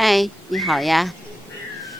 嗨，你好呀，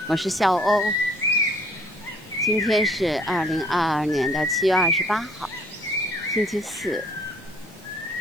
我是笑欧。今天是二零二二年的七月二十八号，星期四。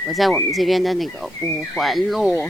我在我们这边的那个五环路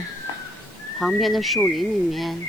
旁边的树林里面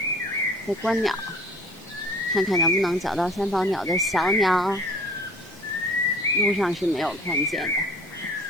在观鸟，看看能不能找到三宝鸟的小鸟。路上是没有看见的，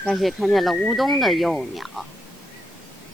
但是看见了乌冬的幼鸟，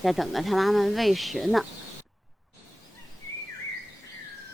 在等着它妈妈喂食呢。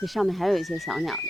这上面还有一些小鸟的，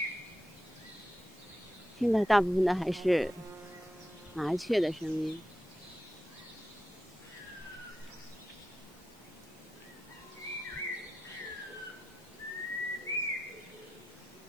听的大部分的还是麻雀的声音。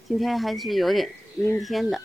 今天还是有点阴天的，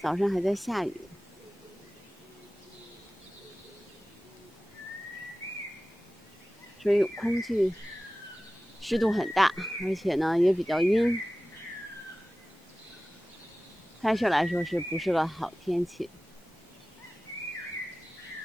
早上还在下雨，所以空气。湿度很大，而且呢也比较阴，拍摄来说是不是个好天气？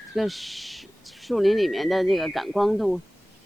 这个树树林里面的这个感光度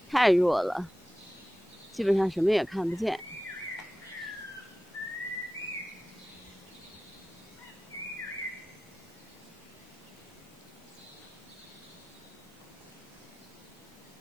太弱了，基本上什么也看不见。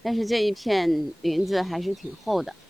但是这一片林子还是挺厚的。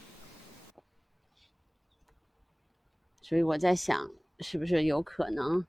所以我在想，是不是有可能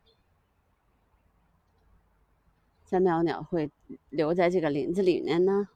三苗鸟会留在这个林子里面呢？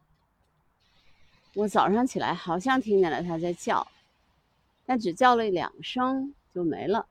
我早上起来好像听见了它在叫，但只叫了两声就没了。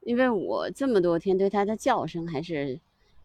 因为我这么多天对它的叫声还是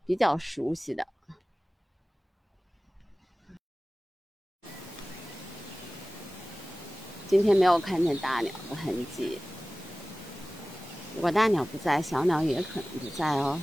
比较熟悉的。今天没有看见大鸟的痕迹。如果大鸟不在，小鸟也可能不在哦。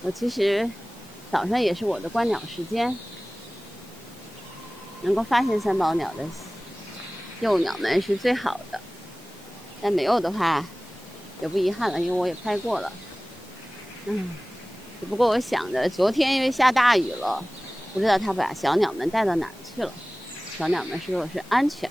我其实早上也是我的观鸟时间，能够发现三宝鸟的幼鸟们是最好的。但没有的话，也不遗憾了，因为我也拍过了。嗯。只不过我想着，昨天因为下大雨了，不知道他把小鸟们带到哪儿去了。小鸟们是否是安全？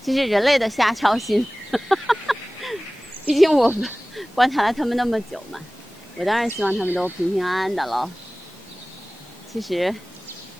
其实人类的瞎操心，毕竟我观察了他们那么久嘛，我当然希望他们都平平安安的喽。其实，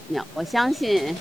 鸟，我相信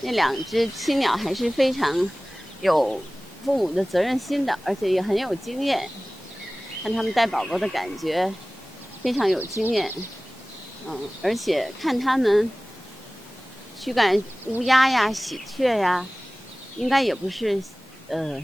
那两只青鸟还是非常有父母的责任心的，而且也很有经验。看他们带宝宝的感觉。非常有经验，嗯，而且看他们驱赶乌鸦呀、喜鹊呀，应该也不是呃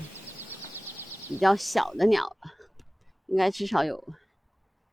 比较小的鸟了，应该至少有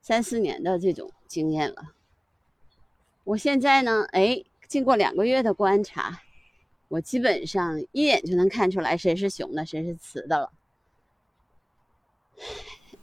三四年的这种经验了。我现在呢，哎，经过两个月的观察，我基本上一眼就能看出来谁是雄的，谁是雌的了。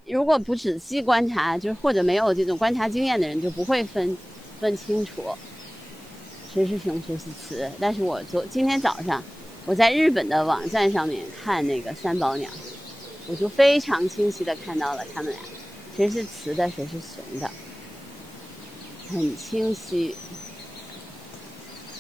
如果不仔细观察，就是或者没有这种观察经验的人，就不会分分清楚谁是雄谁是雌。但是我昨今天早上我在日本的网站上面看那个三宝鸟，我就非常清晰的看到了他们俩，谁是雌的，谁是雄的，很清晰。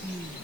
嗯。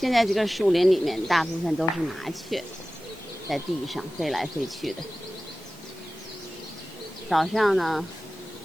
现在这个树林里面大部分都是麻雀，在地上飞来飞去的。早上呢，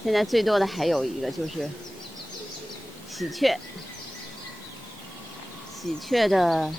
现在最多的还有一个就是喜鹊，喜鹊的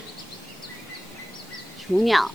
雏鸟，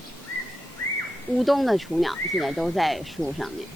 乌冬的雏鸟现在都在树上面。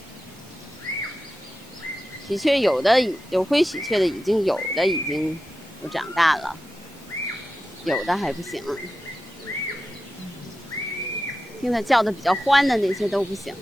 喜鹊有的有灰喜鹊的，已经有的已经都长大了。有的还不行，听它叫的比较欢的那些都不行，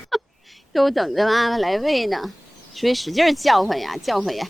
都等着妈妈来喂呢，所以使劲叫唤呀，叫唤呀，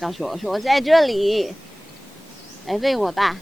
告诉我说我在这里，来喂我吧。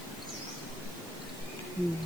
嗯，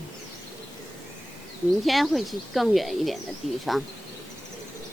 明天会去更远一点的地方，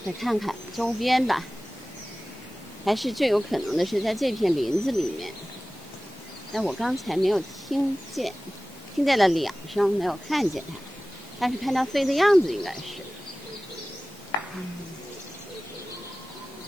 再看看周边吧，还是最有可能的是在这片林子里面。但我刚才没有听见，听见了两声，没有看见它，但是看它飞的样子应该是。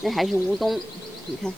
那还是乌冬，你看，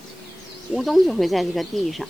乌冬就会在这个地上。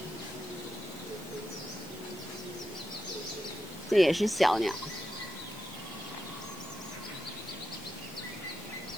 这也是小鸟，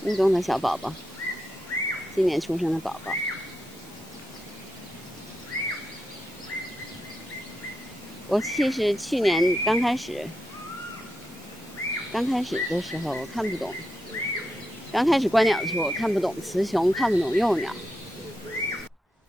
乌冬的小宝宝，今年出生的宝宝。我其实去年刚开始，刚开始的时候我看不懂，刚开始观鸟的时候我看不懂雌雄，看不懂幼鸟。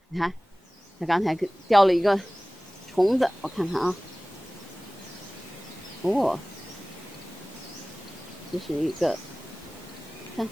你看，它刚才叼了一个虫子，我看看啊。哦，这是一个，看，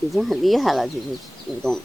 已经很厉害了，这只舞动。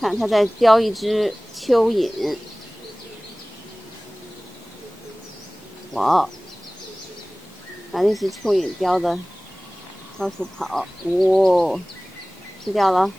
看，它在叼一只蚯蚓。哇！把那只蚯蚓叼的到处跑，哇！吃掉了，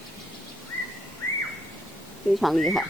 非常厉害！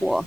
哇！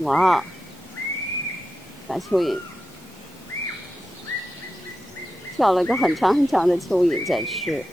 哇！白蚯蚓挑了个很长很长的蚯蚓在吃，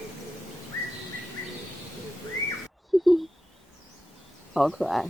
好可爱。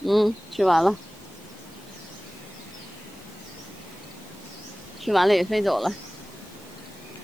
嗯，吃完了，吃完了也飞走了。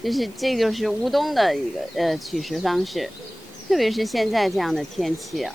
就是这就是乌冬的一个呃取食方式，特别是现在这样的天气啊，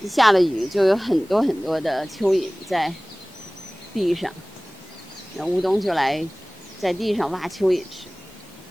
一下了雨就有很多很多的蚯蚓在地上，那乌冬就来在地上挖蚯蚓吃。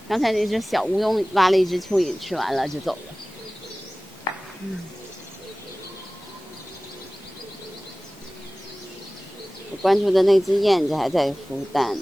刚才那只小乌冬挖了一只蚯蚓，吃完了就走了。嗯。关注的那只燕子还在孵蛋，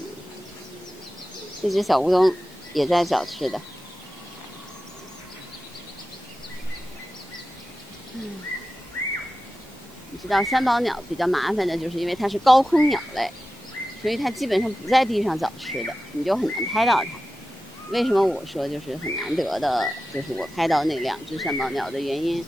这只小乌冬也在找吃的。嗯，你知道三宝鸟比较麻烦的就是因为它是高空鸟类，所以它基本上不在地上找吃的，你就很难拍到它。为什么我说就是很难得的，就是我拍到那两只三宝鸟的原因，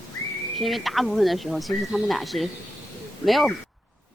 是因为大部分的时候其实它们俩是没有。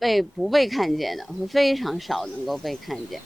被不被看见的，会非常少能够被看见，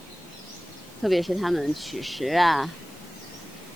特别是它们取食啊，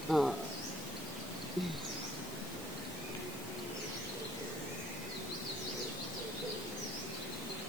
嗯，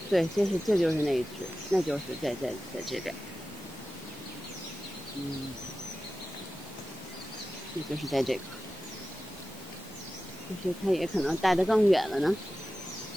对，这是这就是那一只，那就是在在在这边，嗯，这就是在这个，就是它也可能带的更远了呢，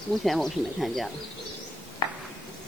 目前我是没看见了。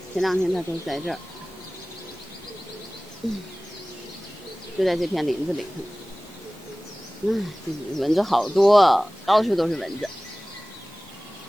前两天它都在这儿，嗯，就在这片林子里头。嗯，蚊子好多，到处都是蚊子。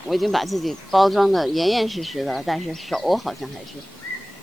我已经把自己包装的严严实实的，但是手好像还是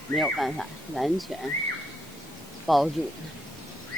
没有办法完全包住，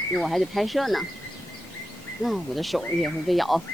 因为我还得拍摄呢。那我的手也会被咬。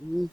嗯，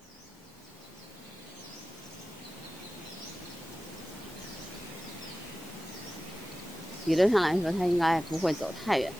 理论上来说，它应该不会走太远。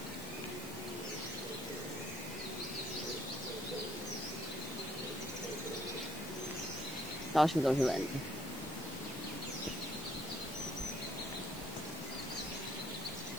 到处都是蚊子，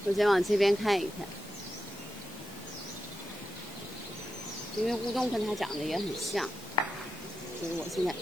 我先往这边看一看，因为乌冬跟它长得也很像。所以我现在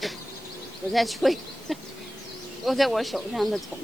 我在吹，落在我手上的虫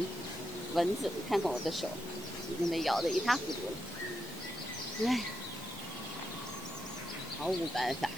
蚊子，看看我的手已经被咬得一塌糊涂了，唉，毫无办法。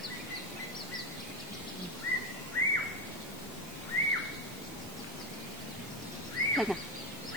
看看，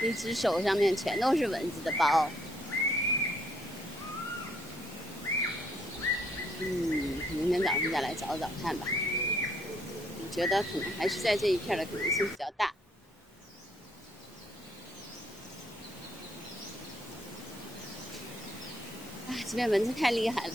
一只手上面全都是蚊子的包。嗯，明天早上再来找找看吧。觉得可能还是在这一片的可能性比较大。啊，这边蚊子太厉害了，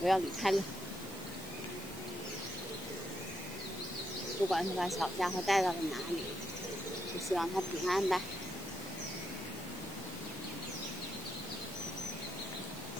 我要离开了。不管他把小家伙带到了哪里，就希望他平安吧。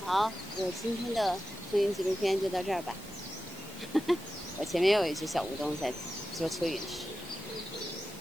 好，我今天的声音纪录片就到这儿吧。我前面有一只小乌冬在做蚯蚓吃，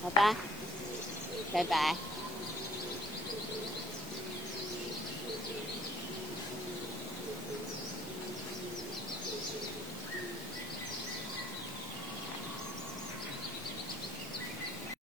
好吧，拜拜。